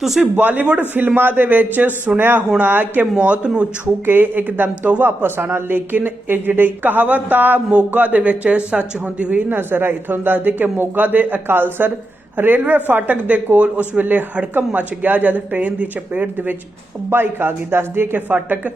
ਤੁਸੀਂ ਬਾਲੀਵੁੱਡ ਫਿਲਮਾਂ ਦੇ ਵਿੱਚ ਸੁਣਿਆ ਹੋਣਾ ਕਿ ਮੌਤ ਨੂੰ ਛੂ ਕੇ ਇੱਕਦਮ ਤੋਂ ਵਾਪਸ ਆਣਾ ਲੇਕਿਨ ਇਹ ਜਿਹੜੀ ਕਹਾਵਤ ਆ, ਮੋਗਾ ਦੇ ਵਿੱਚ ਸੱਚ ਹੁੰਦੀ ਹੋਈ ਨਜ਼ਰ ਆਈ। ਤੁਹਾਨੂੰ ਦੱਸ ਦੇ ਕਿ ਮੋਗਾ ਦੇ ਅਕਾਲਸਰ ਰੇਲਵੇ ਫਾਟਕ ਦੇ ਕੋਲ ਉਸ ਵੇਲੇ ਹੜਕਮ ਮਚ ਗਿਆ, ਜਦ ਟ੍ਰੇਨ ਦੀ ਚਪੇਟ ਦੇ ਵਿੱਚ ਬਾਈਕ ਆ ਗਈ। ਦੱਸਦੀ ਦਈਏ ਕਿ ਫਾਟਕ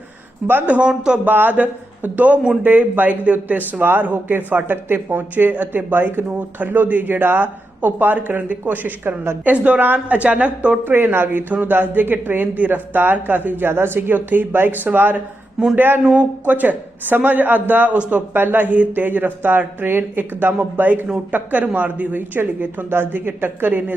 ਬੰਦ ਹੋਣ ਤੋਂ ਬਾਅਦ ਦੋ ਮੁੰਡੇ ਬਾਈਕ ਦੇ ਉੱਤੇ ਸਵਾਰ ਹੋ ਕੇ ਫਾਟਕ ਤੇ ਪਹੁੰਚੇ ਅਤੇ ਬਾਈਕ ਨੂੰ ਥੱਲੋਂ ਦੀ ਜਿਹੜਾ ਉਹ ਪਾਰ ਕਰਨ ਦੀ ਕੋਸ਼ਿਸ਼ ਕਰਨ ਲੱਗੇ ਇਸ ਦੌਰਾਨ ਅਚਾਨਕ ਤੋਂ ਟ੍ਰੇਨ ਆ ਗਈ। ਤੁਹਾਨੂੰ ਦੱਸ ਦਈਏ ਕਿ ਟ੍ਰੇਨ ਦੀ ਰਫ਼ਤਾਰ ਕਾਫੀ ਜ਼ਿਆਦਾ ਸੀਗੀ। ਉੱਥੇ ਹੀ ਬਾਈਕ ਸਵਾਰ ਮੁੰਡਿਆਂ ਨੂੰ ਕੁਝ ਸਮਝ ਆਦਾ ਉਸ ਤੋਂ ਪਹਿਲਾਂ ਹੀ ਤੇਜ਼ ਰਫ਼ਤਾਰ ਟ੍ਰੇਨ ਇੱਕਦਮ ਬਾਈਕ ਨੂੰ ਟੱਕਰ ਮਾਰਦੀ ਹੋਈ ਚਲੀ ਗਈ। ਤੁਹਾਨੂੰ ਦੱਸ ਦਈਏ ਕਿ ਟੱਕਰ ਇਹਨੇ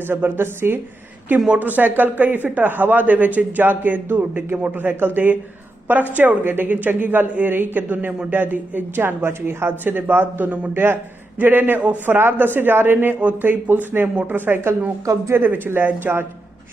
ਜ਼ਬਰਦਸਤ ਸੀ ਕਿ ਮੋਟਰਸਾਈਕਲ ਕਈ ਫਿਟ ਹਵਾ ਦੇ ਵਿੱਚ ਜਾ ਕੇ ਦੂਰ ਡਿੱਗੇ। ਮੋਟਰਸਾਈਕਲ ਦੇ ਪਰਖਚੇ ਉੜ ਗਏ। ਲੇਕਿਨ ਚੰਗੀ ਗੱਲ ਇਹ ਰਹੀ ਕਿ ਦੋਨੇ ਮੁੰਡਿਆਂ ਦੀ ਜਾਨ ਬਚ ਗਈ। ਹਾਦਸੇ ਦੇ ਬਾਅਦ ਦੋਨੋਂ ਮੁੰਡਿਆਂ ਜਿਹੜੇ ਨੇ ਉਹ ਫਰਾਰ ਦੱਸੇ ਜਾ ਰਹੇ ਨੇ, ਉੱਥੇ ਹੀ ਪੁਲਿਸ ਨੇ ਮੋਟਰਸਾਈਕਲ ਨੂੰ ਕਬਜ਼ੇ ਦੇ ਵਿੱਚ ਲੈ ਜਾਂਚ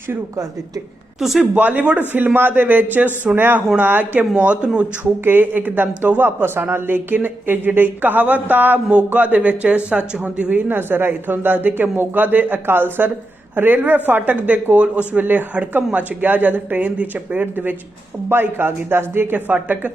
ਸ਼ੁਰੂ ਕਰ ਦਿੱਤੀ। ਤੁਸੀਂ ਬਾਲੀਵੁੱਡ ਫਿਲਮਾਂ ਦੇ ਵਿੱਚ ਸੁਣਿਆ ਹੋਣਾ ਕਿ ਮੌਤ ਨੂੰ ਛੂ ਕੇ ਇੱਕਦਮ ਤੋਂ ਵਾਪਸ ਆਣਾ ਲੇਕਿਨ ਇਹ ਜਿਹੜੀ ਕਹਾਵਤ ਆ, ਮੋਗਾ ਦੇ ਵਿੱਚ ਸੱਚ ਹੁੰਦੀ ਹੋਈ ਨਜ਼ਰ ਆਈ। ਤੁਹਾਨੂੰ ਦੱਸ ਦੇ ਕਿ ਮੋਗਾ ਦੇ ਅਕਾਲਸਰ ਰੇਲਵੇ ਫਾਟਕ ਦੇ ਕੋਲ ਉਸ ਵੇਲੇ ਹੜਕਮ ਮਚ ਗਿਆ ਜਦ ਟ੍ਰੇਨ ਦੀ ਚਪੇਟ ਦੇ ਵਿੱਚ ਬਾਈਕ ਆ ਗਈ। ਦੱਸਦੀ ਦਈਏ ਕਿ ਫਾਟਕ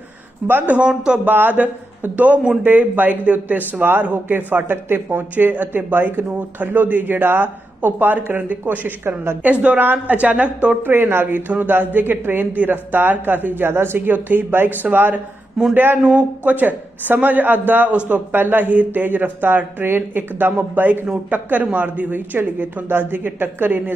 ਬੰਦ ਹੋਣ ਤੋਂ ਬਾਅਦ ਦੋ ਮੁੰਡੇ ਬਾਈਕ ਦੇ ਉੱਤੇ ਸਵਾਰ ਹੋ ਕੇ ਫਾਟਕ ਤੇ ਪਹੁੰਚੇ ਅਤੇ ਬਾਈਕ ਨੂੰ ਥੱਲੋਂ ਦੀ ਜਿਹੜਾ ਉਹ ਪਾਰ ਕਰਨ ਦੀ ਕੋਸ਼ਿਸ਼ ਕਰਨ ਲੱਗੇ ਇਸ ਦੌਰਾਨ ਅਚਾਨਕ ਤੋਂ ਟ੍ਰੇਨ ਆ ਗਈ। ਤੁਹਾਨੂੰ ਦੱਸ ਦਈਏ ਕਿ ਟ੍ਰੇਨ ਦੀ ਰਫ਼ਤਾਰ ਕਾਫੀ ਜ਼ਿਆਦਾ ਸੀਗੀ। ਉੱਥੇ ਹੀ ਬਾਈਕ ਸਵਾਰ ਮੁੰਡਿਆਂ ਨੂੰ ਕੁਝ ਸਮਝ ਆਦਾ ਉਸ ਤੋਂ ਪਹਿਲਾਂ ਹੀ ਤੇਜ਼ ਰਫ਼ਤਾਰ ਟ੍ਰੇਨ ਇੱਕਦਮ ਬਾਈਕ ਨੂੰ ਟੱਕਰ ਮਾਰਦੀ ਹੋਈ ਚਲੀ ਗਈ। ਤੁਹਾਨੂੰ ਦੱਸ ਦਈਏ ਕਿ ਟੱਕਰ ਇਹਨੇ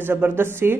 ਜ਼ਬਰਦਸਤ ਸੀ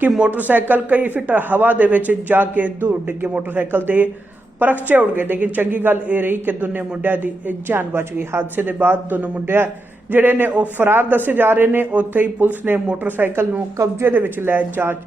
ਕਿ ਮੋਟਰਸਾਈਕਲ ਕਈ ਫਿਟ ਹਵਾ ਦੇ ਵਿੱਚ ਜਾ ਕੇ ਦੂਰ ਡਿੱਗੇ ਮੋਟਰਸਾਈਕਲ ਦੇ ਪਰਖਚੇ ਉੜ ਗਏ, ਲੇਕਿਨ ਚੰਗੀ ਗੱਲ ਇਹ ਰਹੀ ਕਿ ਦੋਨੇ ਮੁੰਡਿਆਂ ਦੀ ਜਾਨ ਬਚ ਗਈ। ਹਾਦਸੇ ਦੇ ਬਾਅਦ ਦੋਨੋਂ ਮੁੰਡਿਆਂ ਜਿਹੜੇ ਨੇ ਉਹ ਫਰਾਰ ਦੱਸੇ ਜਾ ਰਹੇ ਨੇ, ਉੱਥੇ ਹੀ ਪੁਲਿਸ ਨੇ ਮੋਟਰਸਾਈਕਲ ਨੂੰ ਕਬਜ਼ੇ ਦੇ ਵਿੱਚ ਲੈ ਜਾਂਚ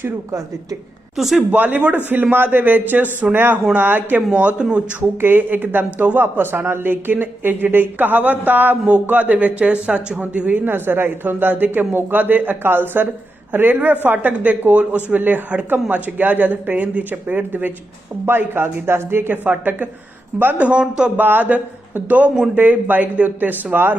ਸ਼ੁਰੂ ਕਰ ਦਿੱਤੀ। ਤੁਸੀਂ ਬਾਲੀਵੁੱਡ ਫਿਲਮਾਂ ਦੇ ਵਿੱਚ ਸੁਣਿਆ ਹੋਣਾ ਕਿ ਮੌਤ ਨੂੰ ਛੂ ਕੇ ਇੱਕਦਮ ਤੋਂ ਵਾਪਸ ਆਣਾ ਲੇਕਿਨ ਇਹ ਜਿਹੜੀ ਕਹਾਵਤ ਆ, ਮੋਗਾ ਦੇ ਵਿੱਚ ਸੱਚ ਹੁੰਦੀ ਹੋਈ ਨਜ਼ਰ ਆਈ। ਤੁਹਾਨੂੰ ਦੱਸ ਦੇ ਕਿ ਮੋਗਾ ਦੇ ਅਕਾਲਸਰ ਰੇਲਵੇ ਫਾਟਕ ਦੇ ਕੋਲ ਉਸ ਵੇਲੇ ਹੜਕਮ ਮਚ ਗਿਆ ਜਦ ਟ੍ਰੇਨ ਦੀ ਚਪੇਟ ਦੇ ਵਿੱਚ ਬਾਈਕ ਆ ਗਈ। ਦੱਸਦੀ ਦਈਏ ਕਿ ਫਾਟਕ ਬੰਦ ਹੋਣ ਤੋਂ ਬਾਅਦ ਦੋ ਮੁੰਡੇ ਬਾਈਕ ਦੇ ਉੱਤੇ ਸਵਾਰ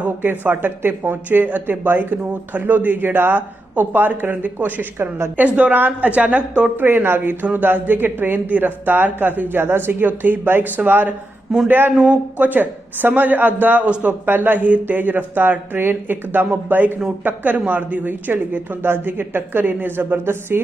ਹੋ ਕੇ ਫਾਟਕ ਤੇ ਪਹੁੰਚੇ ਅਤੇ ਬਾਈਕ ਨੂੰ ਥੱਲੋਂ ਦੀ ਜਿਹੜਾ ਉਹ ਪਾਰ ਕਰਨ ਦੀ ਕੋਸ਼ਿਸ਼ ਕਰਨ ਲੱਗੇ ਇਸ ਦੌਰਾਨ ਅਚਾਨਕ ਤੋਂ ਟ੍ਰੇਨ ਆ ਗਈ। ਤੁਹਾਨੂੰ ਦੱਸ ਦਈਏ ਕਿ ਟ੍ਰੇਨ ਦੀ ਰਫ਼ਤਾਰ ਕਾਫੀ ਜ਼ਿਆਦਾ ਸੀਗੀ। ਉੱਥੇ ਹੀ ਬਾਈਕ ਸਵਾਰ ਮੁੰਡਿਆਂ ਨੂੰ ਕੁਝ ਸਮਝ ਆਦਾ ਉਸ ਤੋਂ ਪਹਿਲਾਂ ਹੀ ਤੇਜ਼ ਰਫ਼ਤਾਰ ਟ੍ਰੇਨ ਇੱਕਦਮ ਬਾਈਕ ਨੂੰ ਟੱਕਰ ਮਾਰਦੀ ਹੋਈ ਚਲੀ ਗਈ। ਤੁਹਾਨੂੰ ਦੱਸ ਦਈਏ ਕਿ ਟੱਕਰ ਇਹਨੇ ਜ਼ਬਰਦਸਤ ਸੀ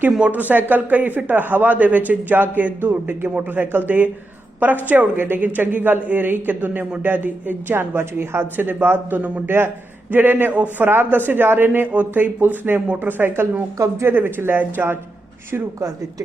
ਕਿ ਮੋਟਰਸਾਈਕਲ ਕਈ ਫਿਟ ਹਵਾ ਦੇ ਵਿੱਚ ਜਾ ਕੇ ਦੂਰ ਡਿੱਗੇ। ਮੋਟਰਸਾਈਕਲ ਦੇ ਪਰਖਚੇ ਉੜ ਗਏ, ਲੇਕਿਨ ਚੰਗੀ ਗੱਲ ਇਹ ਰਹੀ ਕਿ ਦੋਨੇ ਮੁੰਡਿਆਂ ਦੀ ਇਹ ਜਾਨ ਬਚ ਗਈ। ਹਾਦਸੇ ਦੇ ਬਾਅਦ ਦੋਨੋਂ ਮੁੰਡਿਆਂ ਜਿਹੜੇ ਨੇ ਉਹ ਫਰਾਰ ਦੱਸੇ ਜਾ ਰਹੇ ਨੇ। ਉੱਥੇ ਹੀ ਪੁਲਿਸ ਨੇ ਮੋਟਰਸਾਈਕਲ ਨੂੰ ਕਬਜ਼ੇ ਦੇ ਵਿੱਚ ਲੈ ਜਾਂਚ ਸ਼ੁਰੂ ਕਰ ਦਿੱਤੀ।